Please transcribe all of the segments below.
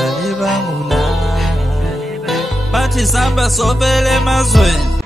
wangu na bathi samba sobele emazweni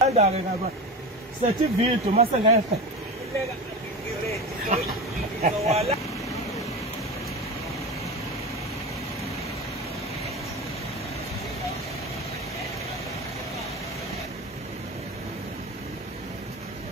Andake ngaba sethi video masengeke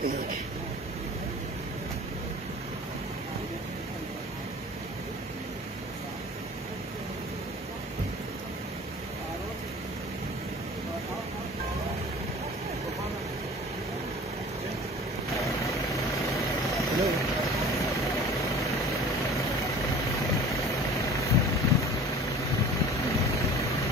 Hello.